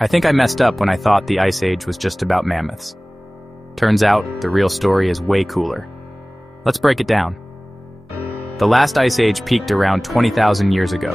I think I messed up when I thought the Ice Age was just about mammoths. Turns out, the real story is way cooler. Let's break it down. The last ice age peaked around 20,000 years ago.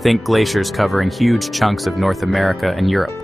Think glaciers covering huge chunks of North America and Europe.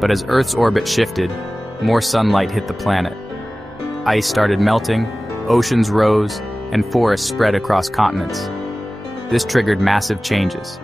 But as Earth's orbit shifted, more sunlight hit the planet. Ice started melting, oceans rose, and forests spread across continents. This triggered massive changes.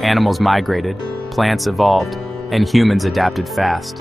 Animals migrated, plants evolved, and humans adapted fast.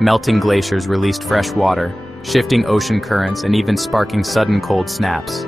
Melting glaciers released fresh water, shifting ocean currents and even sparking sudden cold snaps,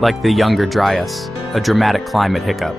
like the Younger Dryas, a dramatic climate hiccup.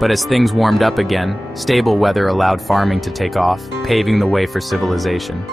But as things warmed up again, stable weather allowed farming to take off, paving the way for civilization.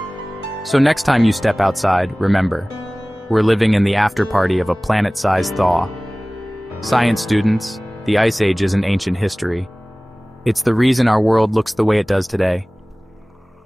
So next time you step outside, remember, we're living in the afterparty of a planet-sized thaw. Science students, the Ice Age isn't ancient history. It's the reason our world looks the way it does today.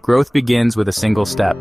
Growth begins with a single step.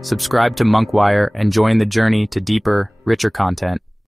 Subscribe to Monkwire and join the journey to deeper, richer content.